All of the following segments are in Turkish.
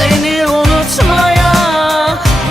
Seni unutmaya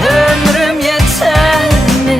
ömrüm yeter mi?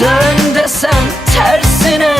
Dön desem tersine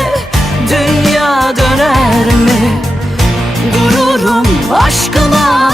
dünya döner mi? Gururum aşkıma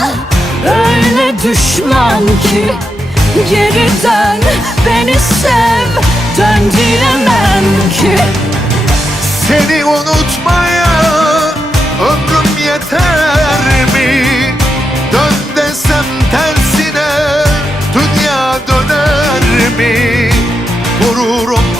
öyle düşman ki Geri dön beni sev dön diyemem ki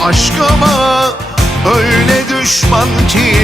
aşkıma öyle düşman ki.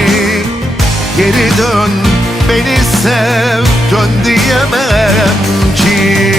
Geri dön beni sev dön diyemem ki.